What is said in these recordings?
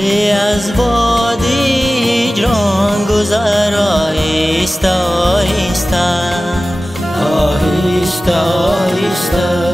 از وادی جان گذر آیستا آیستا آیستا آیستا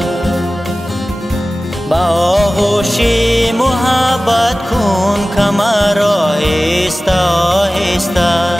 با آغوش محبت کن کمر آیستا آیستا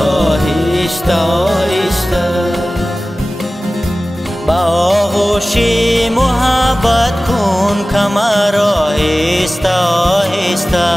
آهسته آهسته با آغوش محبت کن کمر آهسته آهسته.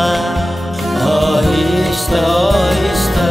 آهسته آهسته.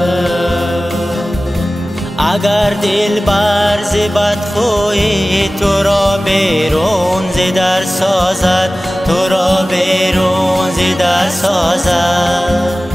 اگر دل بر زبت خوی تو را بیرون ز در سازد تو را بیرون ز در سازد.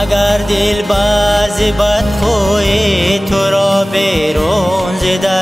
اگر دل بر زبت خوی تو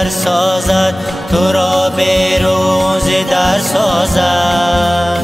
در سازد تو را بیرون ز در سازد.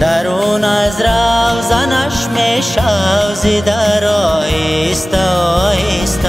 درون از روزنش می شوزی در آهسته آهسته.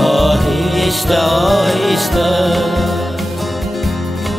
آهسته آهسته.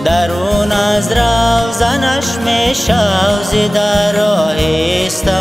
درون از روزنش می شوزی در آهسته.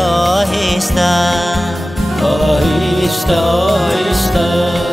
آهسته آهسته آهسته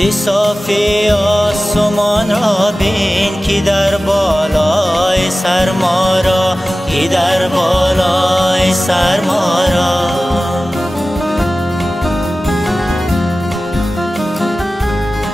زی صافی آسمان را بین که در بالای سر ما را که در بالای سر ما را.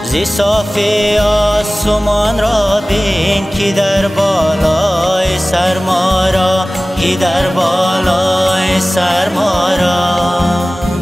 زی صافی آسمان را بین که در بالای سر ما را که در بالای سر ما را.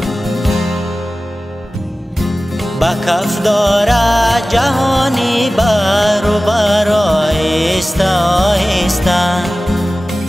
کف دارد جهانی بر و بر آهسته آهسته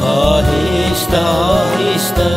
آهسته آهسته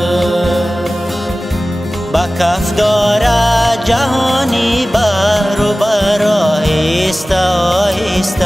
با کف دارد جهانی بر و بر آهسته آهسته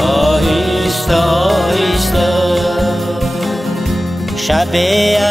آهسته آهسته شب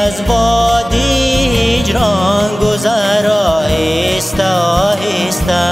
از بادی هجران گذر آهسته آهسته.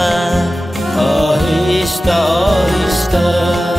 آهسته آهسته.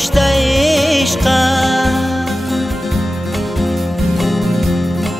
کشته عشقم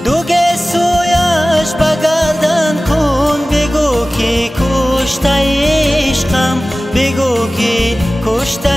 دوگه سویش بگردن کن بگو که کشته عشقم بگو که کشته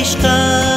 عشقم.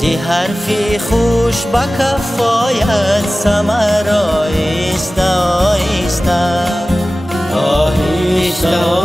زی حرفی خوش با کفایت سمر آیسته آیسته آهسته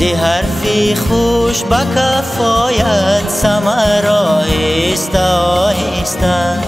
زی حرفی خوش با کفایت سمر آهسته آهسته.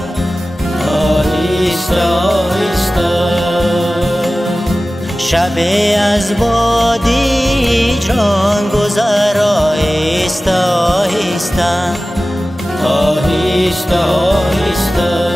آهسته آهسته. شب از بادی جان گذر آهسته آهسته. آهسته آهسته.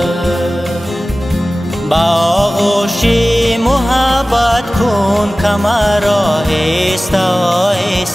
با آغوشی محبت کن کمر آهسته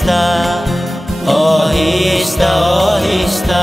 آهسته آهسته آهسته آهسته